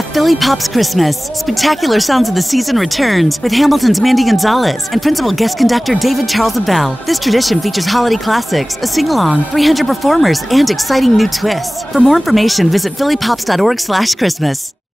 A Philly Pops Christmas. Spectacular sounds of the season returns with Hamilton's Mandy Gonzalez and principal guest conductor David Charles Abell. This tradition features holiday classics, a sing-along, 300 performers, and exciting new twists. For more information, visit phillypops.org slash Christmas.